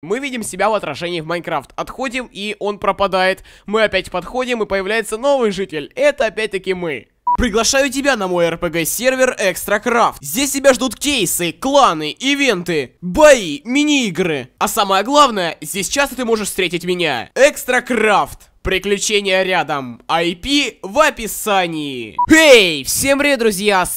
Мы видим себя в отражении в Майнкрафт. Отходим, и он пропадает. Мы опять подходим, и появляется новый житель. Это опять-таки мы. Приглашаю тебя на мой RPG-сервер Экстракрафт. Здесь тебя ждут кейсы, кланы, ивенты, бои, мини-игры. А самое главное, здесь часто ты можешь встретить меня. Экстракрафт. Приключения рядом. IP в описании. Эй, всем привет, друзья! С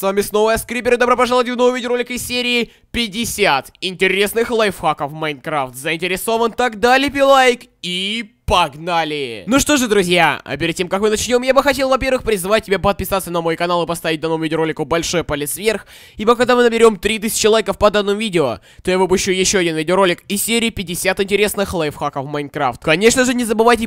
вами снова я, Скрипер, и добро пожаловать в новый видеоролик из серии 50 интересных лайфхаков в Майнкрафт. Заинтересован? Тогда лепи лайк и Погнали! Ну что же, друзья, а перед тем, как мы начнем, я бы хотел, во-первых, призвать тебя подписаться на мой канал и поставить данному видеоролику большой палец вверх, ибо когда мы наберем 3000 лайков по данному видео, то я выпущу еще один видеоролик из серии 50 интересных лайфхаков в Майнкрафт. Конечно же, не забывайте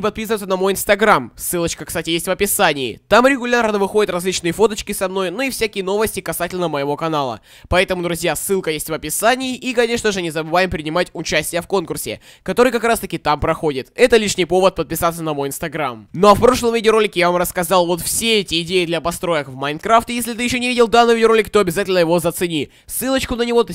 подписываться на мой инстаграм, ссылочка, кстати, есть в описании. Там регулярно выходят различные фоточки со мной, ну и всякие новости касательно моего канала. Поэтому, друзья, ссылка есть в описании, и, конечно же, не забываем принимать участие в конкурсе, который как раз таки там проходит. Это лишний повод повод подписаться на мой инстаграм. Ну а в прошлом видеоролике я вам рассказал вот все эти идеи для построек в Майнкрафт, и если ты еще не видел данный видеоролик, то обязательно его зацени. Ссылочку на него ты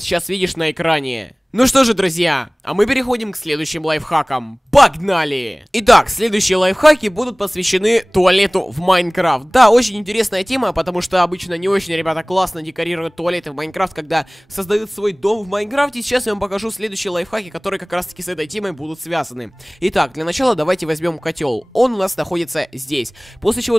сейчас видишь на экране. Ну что же, друзья, а мы переходим к следующим лайфхакам. Погнали! Итак, следующие лайфхаки будут посвящены туалету в Майнкрафт. Да, очень интересная тема, потому что обычно не очень ребята классно декорируют туалеты в Майнкрафт, когда создают свой дом в Майнкрафте. Сейчас я вам покажу следующие лайфхаки, которые как раз таки с этой темой будут связаны. Итак, для начала давайте возьмем котел. Он у нас находится здесь. После чего,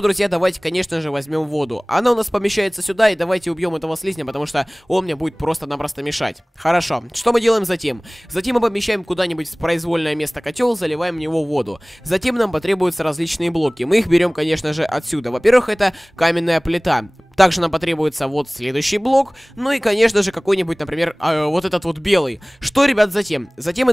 друзья, давайте, конечно же, возьмем воду. Она у нас помещается сюда, и давайте убьем этого слизня, потому что он мне будет просто-напросто мешать. Хорошо, что мы делаем затем? Затем мы помещаем куда-нибудь в произвольное место котел, заливаем в него воду. Затем нам потребуются различные блоки. Мы их берем, конечно же, отсюда. Во-первых, это каменная плита. Также нам потребуется вот следующий блок. Ну и, конечно же, какой-нибудь, например, э, вот этот вот белый. Что, ребят, затем? Затем мы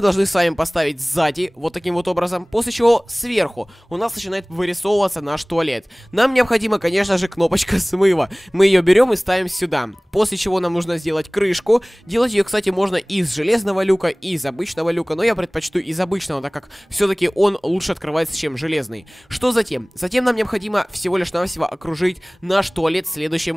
должны с вами поставить сзади, вот таким вот образом. После чего сверху у нас начинает вырисовываться наш туалет. Нам необходима, конечно же, кнопочка смыва. Мы ее берем и ставим сюда. После чего нам нужно сделать крышку. Делать ее, кстати, можно из железного люка, и из обычного люка. Но я предпочту из обычного, так как все-таки он лучше открывается, чем железный. Что затем? Затем нам необходимо всего лишь навсего окружить наш туалет следующим следующим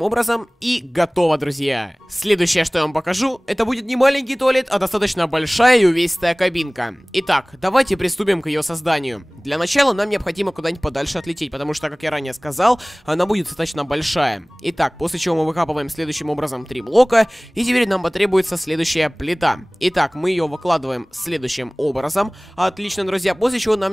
образом. И готово, друзья. Следующее, что я вам покажу, это будет не маленький туалет, а достаточно большая и увесистая кабинка. Итак, давайте приступим к ее созданию. Для начала нам необходимо куда-нибудь подальше отлететь, потому что, как я ранее сказал, она будет достаточно большая. Итак, после чего мы выкапываем следующим образом три блока, и теперь нам потребуется следующая плита. Итак, мы ее выкладываем следующим образом. Отлично, друзья, после чего нам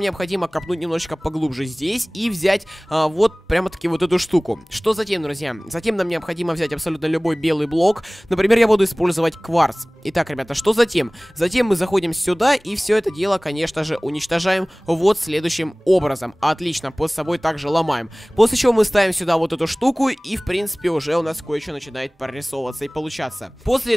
необходимо копнуть немножечко поглубже здесь и взять а, вот прямо-таки вот эту штуку. Что затем, друзья? Затем нам необходимо взять абсолютно любой белый блок. Например, я буду использовать кварц. Итак, ребята, что затем? Затем мы заходим сюда и все это дело, конечно же, уничтожаем вот следующим образом. Отлично, под собой также ломаем. После чего мы ставим сюда вот эту штуку и, в принципе, уже у нас кое-что начинает прорисовываться и получаться. После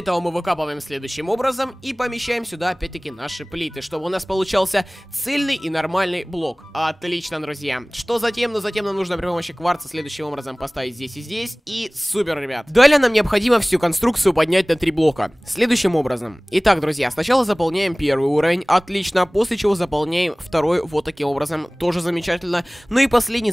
этого мы выкапываем следующим образом и помещаем сюда, опять-таки, наши плиты, чтобы у нас получался цельный и нормальный блок. Отлично, друзья. Что затем? Ну, затем нам нужно при помощи кварца следующим образом поставить здесь и здесь и супер, ребят. Далее нам необходимо всю конструкцию поднять на три блока. Следующим образом. Итак, друзья, сначала заполняем первый уровень, отлично, после чего заполняем второй вот таким образом, тоже замечательно. Ну и последний,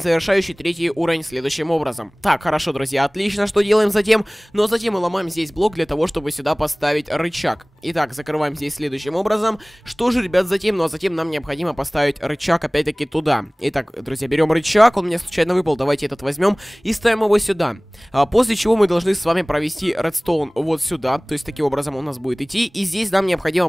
завершающий третий уровень следующим образом. Так, хорошо, друзья, отлично, что делаем затем? Но затем мы ломаем здесь блок для того, чтобы сюда поставить рычаг. Итак, закрываем здесь следующим образом. Что же, ребят, затем? Ну а затем нам необходимо поставить рычаг опять-таки туда. Итак, друзья, берем рычаг, он мне случайно выпал, давайте этот возьмем и ставим его сюда. А, после чего мы должны с вами провести редстоун вот сюда, то есть таким образом у нас будет идти. И здесь нам необходимо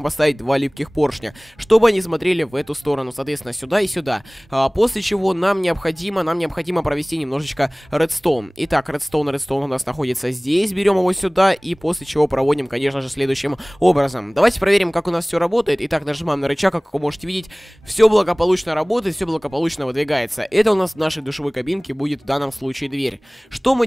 поставить два липких поршня, чтобы они смотрели в эту сторону, соответственно, сюда и сюда. А, после чего нам необходимо, нам необходимо провести немножечко редстоун. Итак, редстоун, редстоун у нас находится здесь, берем его сюда и после чего проводим, конечно же, следующим образом. Давайте проверим, как у нас все работает. Итак, нажимаем на рычаг, как вы можете видеть, все благополучно работает, все благополучно выдвигается. Это у нас в нашей душевой кабинке будет в данном случае дверь. Что мы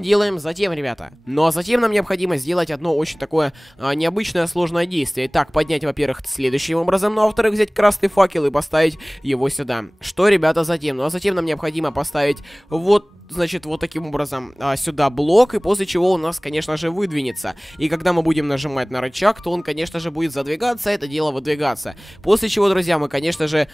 делаем? Затем, ребята. Ну а затем нам необходимо сделать одно очень такое а, необычное сложное действие. Так, поднять, во-первых, следующим образом, ну а во-вторых, взять красный факел и поставить его сюда. Что, ребята, затем? Ну а затем нам необходимо поставить вот значит, вот таким образом а, сюда блок, и после чего у нас, конечно же, выдвинется. И когда мы будем нажимать на рычаг, то он, конечно же, будет задвигаться, это дело выдвигаться. После чего, друзья, мы, конечно же,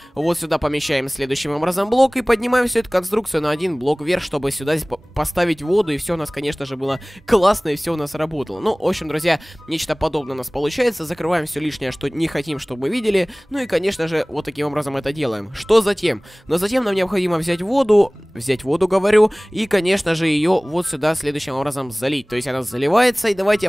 вот сюда помещаем следующим образом блок и поднимаем всю эту конструкцию на один блок вверх, чтобы сюда поставить воду, и все у нас, конечно же, было классно, и все у нас работало. Ну, в общем, друзья, нечто подобное у нас получается. Закрываем все лишнее, что не хотим, чтобы видели. Ну и, конечно же, вот таким образом это делаем. Что затем? Но затем нам необходимо взять воду, взять воду, говорю, и, конечно же, ее вот сюда следующим образом залить. То есть она заливается, и давайте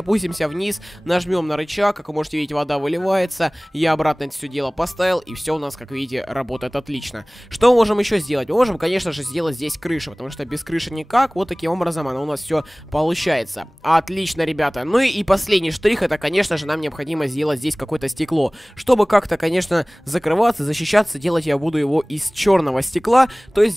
опустимся вниз, нажмем на рычаг, как вы можете видеть, вода выливается. Я обратно это все дело поставил, и все у нас, как видите, работает отлично. Что мы можем еще сделать? Мы можем, конечно же, сделать здесь крышу, потому что без крыши никак. Вот таким образом она у нас все получается. Отлично, ребята. Ну и, и последний штрих, это, конечно же, нам необходимо сделать здесь какое-то стекло. Чтобы как-то, конечно, закрываться, защищаться, делать я буду его из черного стекла. То есть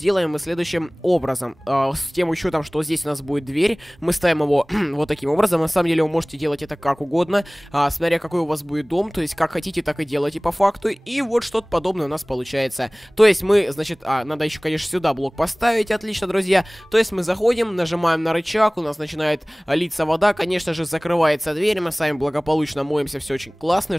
сделаем мы следующим образом. Э, с тем учетом, что здесь у нас будет дверь, мы ставим его вот таким образом. На самом деле вы можете делать это как угодно, э, смотря какой у вас будет дом. То есть как хотите, так и делайте по факту. И вот что-то подобное у нас получается. То есть мы, значит, а, надо еще, конечно, сюда блок поставить. Отлично, друзья. То есть мы заходим, нажимаем на рычаг, у нас начинает литься вода. Конечно же, закрывается дверь, мы сами благополучно моемся, все очень классно.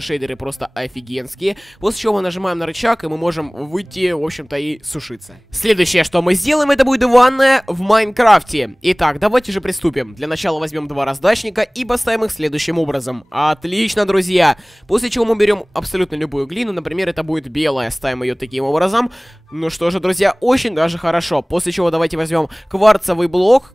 Шейдеры просто офигенские. После чего мы нажимаем на рычаг, и мы можем выйти, в общем-то, и сушиться. Следующее, что мы сделаем, это будет ванная в Майнкрафте. Итак, давайте же приступим. Для начала возьмем два раздачника и поставим их следующим образом. Отлично, друзья. После чего мы берем абсолютно любую глину, например, это будет белая, ставим ее таким образом. Ну что же, друзья, очень даже хорошо. После чего давайте возьмем кварцевый блок.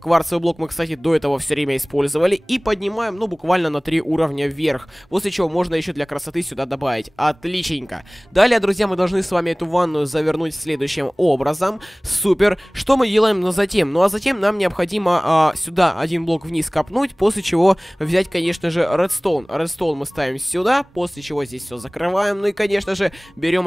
Кварцевый блок мы, кстати, до этого все время использовали. И поднимаем, ну, буквально на три уровня вверх. После чего можно еще для красоты сюда добавить. Отличненько. Далее, друзья, мы должны с вами эту ванную завернуть следующим образом. Супер. Что мы делаем но затем? Ну, а затем нам необходимо а, сюда один блок вниз копнуть, после чего взять, конечно же, редстоун. Редстоун мы ставим сюда, после чего здесь все закрываем. Ну и, конечно же, берем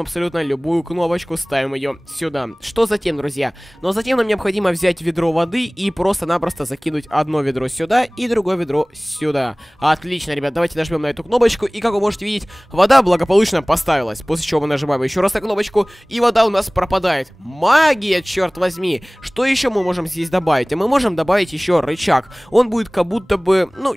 абсолютно любую кнопочку, ставим ее сюда. Что затем, друзья? Но затем нам необходимо взять ведро воды и просто-напросто закинуть одно ведро сюда и другое ведро сюда. Отлично, ребят, давайте нажмем на эту кнопочку, и, как вы можете видеть, вода благополучно поставилась. После чего мы нажимаем еще раз на кнопочку, и вода у нас пропадает. Магия, черт возьми! Что еще мы можем здесь добавить? А мы можем добавить еще рычаг. Он будет как будто бы, ну,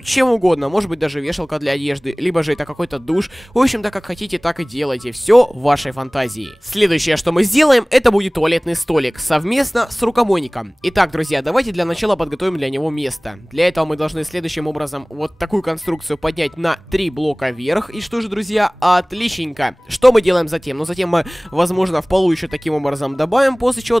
чем угодно. Может быть, даже вешалка для одежды, либо же это какой-то душ. В общем-то, как хотите, так и делайте. Все в вашей фантазии. Следующее, что мы сделаем, это будет туалетный столик совместно с рукомойником. Итак, друзья, давайте для начала подготовим для него место. Для этого мы должны следующим образом вот такую конструкцию поднять на три блока вверх. И что же, друзья, отличненько. Что мы делаем затем? Ну, затем мы, возможно, в полу еще таким образом добавим, после чего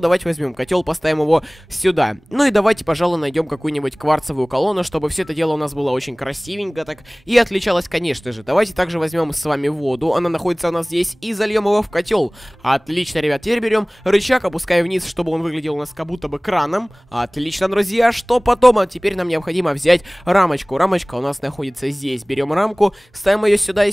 давайте возьмем котел, поставим его сюда. Ну и давайте, пожалуй, найдем какую-нибудь кварцевую колонну, чтобы все это дело у нас было очень красивенько так и отличалось, конечно же. Давайте также возьмем с вами воду, она находится у нас здесь, и зальем его в котел. Отлично, ребят, теперь берем рычаг, опускаем вниз, чтобы он выглядел у нас как будто бы краном. Отлично, друзья, что потом? А теперь нам необходимо взять рамочку. Рамочка у нас находится здесь. Берем рамку, ставим ее сюда и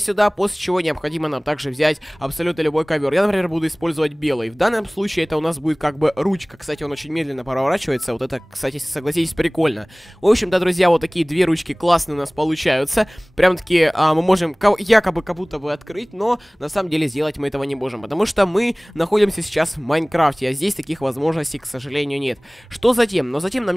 сюда, после чего необходимо нам также взять абсолютно любой ковер. Я, например, буду использовать белый. В данном случае это у нас будет как бы ручка. Кстати, он очень медленно проворачивается. Вот это, кстати, согласитесь, прикольно. В общем-то, друзья, вот такие две ручки классные у нас получаются. Прям таки а, мы можем якобы как будто бы открыть, но на самом деле сделать мы этого не можем. Потому что мы находимся сейчас в Майнкрафте, а здесь таких возможностей, к сожалению, нет. Что затем? Но затем нам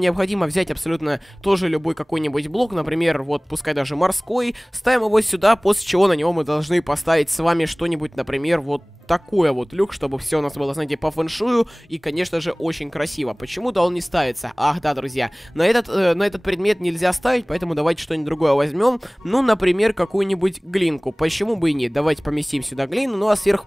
необходимо взять абсолютно тоже любой какой-нибудь блок, например, вот пускай даже морской, ставим его сюда, после чего на него мы должны поставить с вами что-нибудь, например, вот такое вот люк, чтобы все у нас было, знаете, по фэншую и, конечно же, очень красиво. Почему-то он не ставится. Ах, да, друзья, на этот, э, на этот предмет нельзя ставить, поэтому давайте что-нибудь другое возьмем. Ну, например, какую-нибудь глинку. Почему бы и нет? Давайте поместим сюда глину, ну а сверху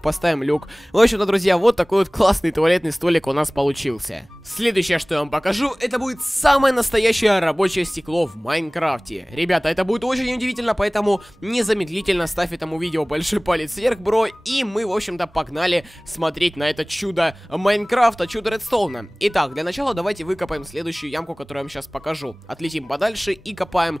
поставим люк. В общем-то, друзья, вот такой вот классный туалетный столик у нас получился. Следующее, что я вам покажу, это будет самое настоящее рабочее стекло в Майнкрафте. Ребята, это будет очень удивительно, поэтому незамедлительно ставь этому видео большой палец вверх, бро, и мы, в общем-то, погнали смотреть на это чудо Майнкрафта, чудо Редстоуна. Итак, для начала давайте выкопаем следующую ямку, которую я вам сейчас покажу. Отлетим подальше и копаем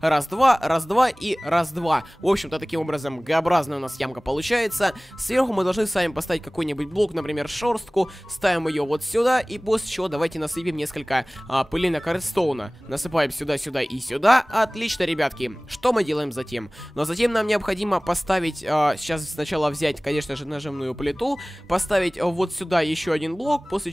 раз-два, раз-два и раз-два. В общем-то, таким образом, Г-образная у нас ямка получается. Сверху мы должны сами поставить какой-нибудь блок, например, шорстку. Ставим ее вот сюда, и после чего давайте насыпем несколько а, пылинок редстоуна. Насыпаем сюда, сюда и сюда. Отлично, ребятки. Что мы делаем затем? Но затем нам необходимо поставить, а, сейчас сначала взять, конечно же, нажимную плиту, поставить а, вот сюда еще один блок, после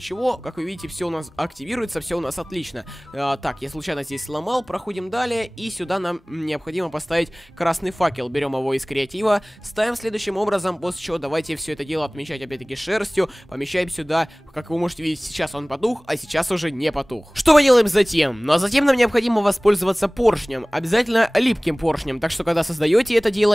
чего, как вы видите, все у нас активируется, все у нас отлично. А, так, я случайно здесь сломал, проходим далее, и сюда нам необходимо поставить красный факел. Берем его из креатива, ставим следующим образом, после чего давайте все это дело отмечать опять-таки шерстью, помещаем сюда, как вы можете видеть, сейчас он потух, а сейчас уже не потух. Что мы делаем затем? Ну а затем нам необходимо воспользоваться поршнем, обязательно липким поршнем, так что когда создаете это дело,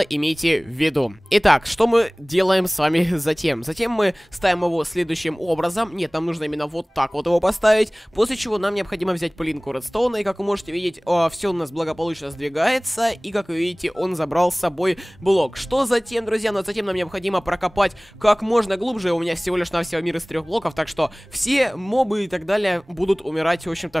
имейте в виду. Итак, что мы делаем с вами затем? Затем мы ставим его следующим образом, нет, нам нужно именно вот так вот его поставить, после чего нам необходимо взять пылинку редстоуна, и как вы можете видеть, все у нас благополучно сдвигается, и как вы видите, он забрал с собой блок. Что затем, друзья? Но затем нам необходимо прокопать как можно глубже, у меня всего лишь навсего мир из трех блоков, так что все мобы и так далее будут умирать, в общем-то,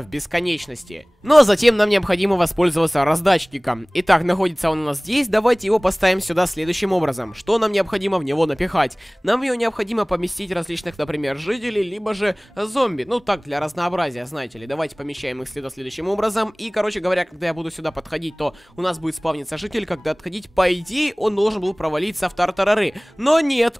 в бесконечности. Ну а затем нам необходимо воспользоваться раздатчиком. Итак, находится он у нас здесь, давайте его поставим сюда следующим образом. Что нам необходимо в него напихать? Нам в него необходимо поместить различных, например, жителей, либо же зомби. Ну так, для разнообразия, знаете ли. Давайте помещаем их следующим образом. И, короче говоря, когда я буду сюда подходить, то у нас будет спавниться житель. Когда отходить, по идее, он должен был провалиться в тартарары. Но нет,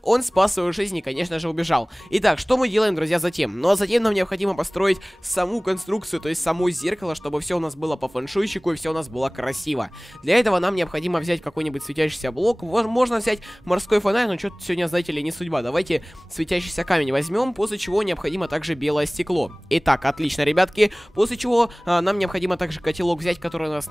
он спас свою жизнь и, конечно же, убежал. Итак, что мы делаем, друзья, затем? Ну а затем нам необходимо построить саму конструкцию, то есть само зеркало, чтобы все у нас было по фэншуйщику и все у нас было красиво. Для этого нам необходимо взять какой-нибудь светящийся блок. Можно взять морской фонарь, но что-то сегодня, знаете ли, не судьба. Давайте светящийся камень возьмем, после чего необходимо также белое стекло. Итак, отлично, ребятки. После чего а, нам необходимо также котелок взять, который у нас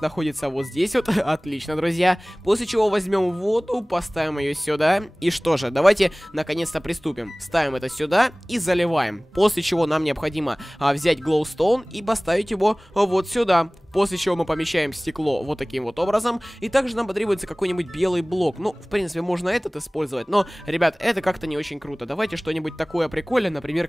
находится вот здесь вот. отлично, друзья. После чего возьмем воду, поставим ее сюда. И что же, давайте наконец-то приступим. Ставим это сюда и заливаем. После чего нам необходимо а, взять глоустоун и поставить его вот сюда. После чего мы помещаем стекло вот таким вот образом. И также нам потребуется какой-нибудь белый блок. Ну, в принципе, можно этот использовать. Но, ребят, это как-то не очень круто. Давайте что-нибудь такое прикольное, например,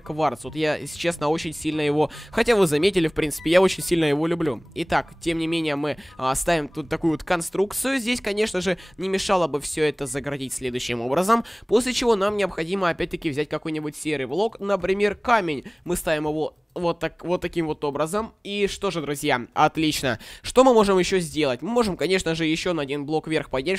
кварц. Вот я, если честно, очень сильно его... Хотя вы заметили, в принципе, я очень сильно его люблю. Итак, тем не менее, мы а, ставим тут такую вот конструкцию. Здесь, конечно же, не мешало бы все это заградить следующим образом. После чего нам необходимо, опять-таки, взять какой-нибудь серый блок. Например, камень. Мы ставим его вот, так, вот таким вот образом. И что же, друзья, отлично. Что мы можем еще сделать? Мы можем, конечно же, еще на один блок вверх поднять,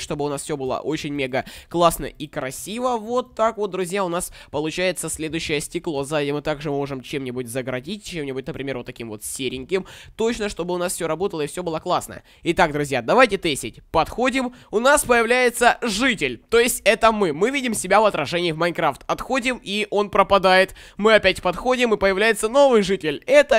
чтобы у нас все было очень мега классно и красиво. Вот так вот, друзья, у нас получается следующее стекло. Сзади мы также можем чем-нибудь заградить, чем-нибудь, например, вот таким вот сереньким. Точно, чтобы у нас все работало и все было классно. Итак, друзья, давайте тестить. Подходим, у нас появляется житель, то есть это мы. Мы видим себя в отражении в Майнкрафт. Отходим, и он пропадает. Мы опять подходим, и появляется новый житель. Это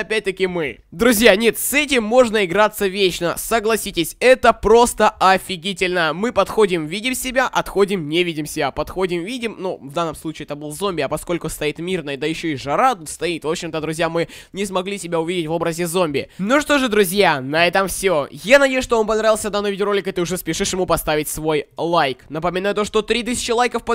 опять-таки мы. Друзья, нет, с этим можно играться вечно. Согласитесь, это просто офигительно. Мы подходим, видим себя, отходим, не видим себя. Подходим, видим, ну, в данном случае это был зомби, а поскольку стоит мирный, да еще и жара тут стоит, в общем-то, друзья, мы не смогли себя увидеть в образе зомби. Ну что же, друзья, на этом все. Я надеюсь, что вам понравился данный видеоролик, и ты уже спешишь ему поставить свой лайк. Напоминаю то, что 3000 лайков по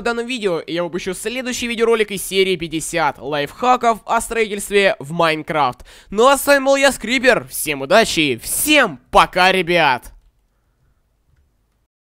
данному видео, и я выпущу следующий видеоролик из серии 50 лайфхаков о строительстве в Майнкрафт. Ну а с вами был я, Скрипер. Всем удачи, всем пока, ребят!